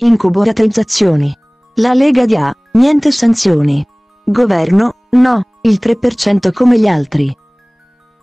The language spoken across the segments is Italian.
Incubo rateizzazioni. La Lega di A, niente sanzioni. Governo, no, il 3% come gli altri.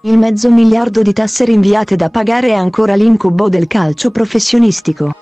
Il mezzo miliardo di tasse rinviate da pagare è ancora l'incubo del calcio professionistico.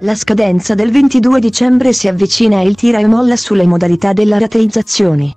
La scadenza del 22 dicembre si avvicina e il tira e molla sulle modalità della rateizzazione.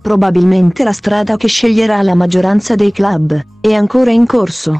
Probabilmente la strada che sceglierà la maggioranza dei club è ancora in corso.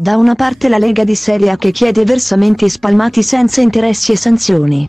Da una parte la Lega di Serie A che chiede versamenti spalmati senza interessi e sanzioni.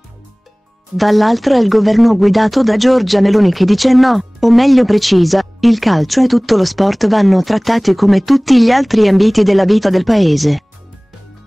Dall'altra il governo guidato da Giorgia Meloni che dice no, o meglio precisa, il calcio e tutto lo sport vanno trattati come tutti gli altri ambiti della vita del paese.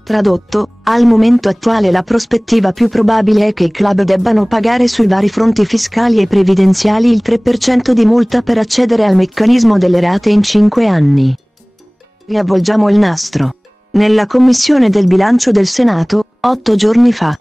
Tradotto, al momento attuale la prospettiva più probabile è che i club debbano pagare sui vari fronti fiscali e previdenziali il 3% di multa per accedere al meccanismo delle rate in 5 anni. Riavvolgiamo il nastro. Nella commissione del bilancio del Senato, otto giorni fa.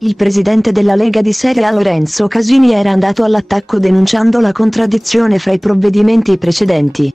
Il presidente della Lega di Serie A Lorenzo Casini era andato all'attacco denunciando la contraddizione fra i provvedimenti precedenti.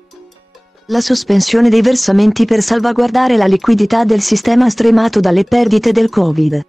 La sospensione dei versamenti per salvaguardare la liquidità del sistema stremato dalle perdite del Covid.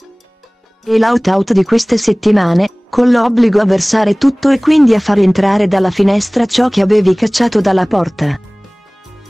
E l'out-out di queste settimane, con l'obbligo a versare tutto e quindi a far entrare dalla finestra ciò che avevi cacciato dalla porta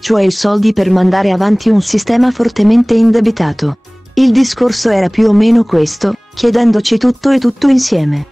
cioè i soldi per mandare avanti un sistema fortemente indebitato. Il discorso era più o meno questo, chiedendoci tutto e tutto insieme.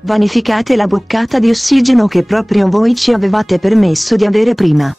Vanificate la boccata di ossigeno che proprio voi ci avevate permesso di avere prima.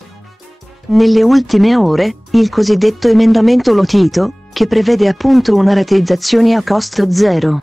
Nelle ultime ore, il cosiddetto emendamento Lotito, che prevede appunto una rateizzazione a costo zero,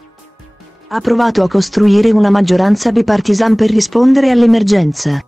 ha provato a costruire una maggioranza bipartisan per rispondere all'emergenza.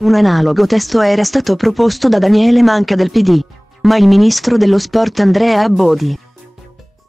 Un analogo testo era stato proposto da Daniele Manca del PD. Ma il ministro dello sport Andrea Abbodi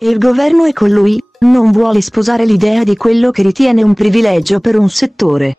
e il governo e con lui, non vuole sposare l'idea di quello che ritiene un privilegio per un settore.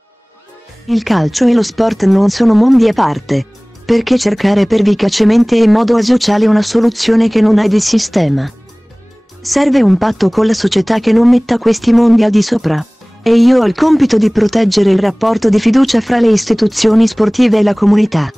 Il calcio e lo sport non sono mondi a parte. Perché cercare pervicacemente e in modo asociale una soluzione che non è di sistema? Serve un patto con la società che non metta questi mondi al di sopra. E io ho il compito di proteggere il rapporto di fiducia fra le istituzioni sportive e la comunità.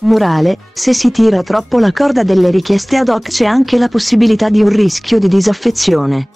Morale, se si tira troppo la corda delle richieste ad hoc c'è anche la possibilità di un rischio di disaffezione.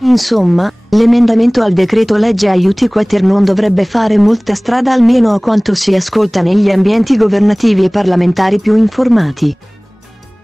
Insomma, l'emendamento al decreto legge aiuti quater non dovrebbe fare molta strada almeno a quanto si ascolta negli ambienti governativi e parlamentari più informati.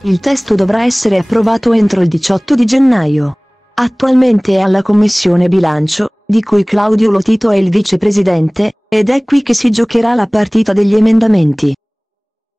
Il testo dovrà essere approvato entro il 18 di gennaio. Attualmente è alla Commissione Bilancio, di cui Claudio Lotito è il vicepresidente, ed è qui che si giocherà la partita degli emendamenti.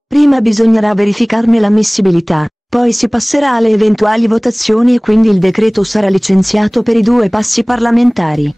Prima bisognerà verificarne l'ammissibilità, poi si passerà alle eventuali votazioni e quindi il decreto sarà licenziato per i due passi parlamentari.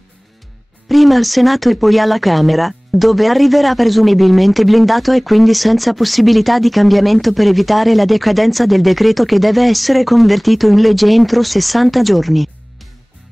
Prima al Senato e poi alla Camera, dove arriverà presumibilmente blindato e quindi senza possibilità di cambiamento per evitare la decadenza del decreto che deve essere convertito in legge entro 60 giorni.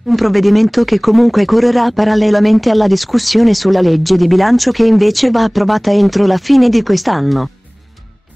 Un provvedimento che comunque correrà parallelamente alla discussione sulla legge di bilancio che invece va approvata entro la fine di quest'anno.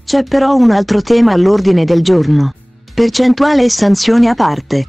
C'è però un altro tema all'ordine del giorno. Percentuale e sanzioni a parte.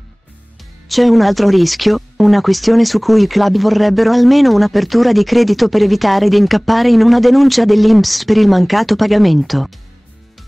C'è un altro rischio, una questione su cui i club vorrebbero almeno un'apertura di credito per evitare di incappare in una denuncia dell'INPS per il mancato pagamento.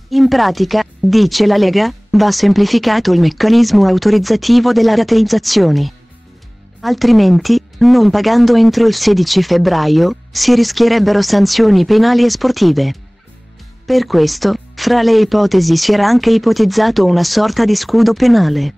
In pratica, dice la Lega, va semplificato il meccanismo autorizzativo della rateizzazione. Altrimenti, non pagando entro il 16 febbraio, si rischierebbero sanzioni penali e sportive. Per questo, fra le ipotesi si era anche ipotizzato una sorta di scudo penale.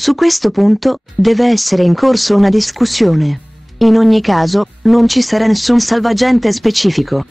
Su questo punto, deve essere in corso una discussione. In ogni caso, non ci sarà nessun salvagente specifico.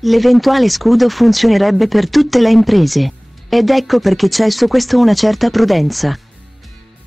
L'eventuale scudo funzionerebbe per tutte le imprese. Ed ecco perché c'è su questo una certa prudenza.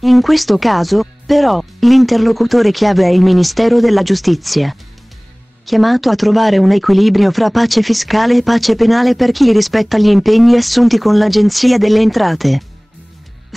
In questo caso, però, l'interlocutore chiave è il Ministero della Giustizia. Chiamato a trovare un equilibrio fra pace fiscale e pace penale per chi rispetta gli impegni assunti con l'Agenzia delle Entrate.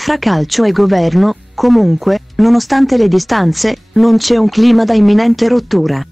Fra calcio e governo, comunque, nonostante le distanze, non c'è un clima da imminente rottura.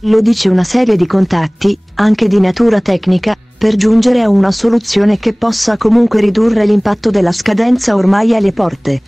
Lo dice una serie di contatti, anche di natura tecnica, per giungere a una soluzione che possa comunque ridurre l'impatto della scadenza ormai alle porte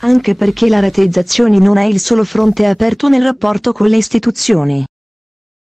anche perché la rateizzazione non è il solo fronte aperto nel rapporto con le istituzioni.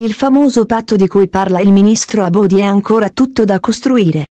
Il famoso patto di cui parla il ministro Abodi è ancora tutto da costruire.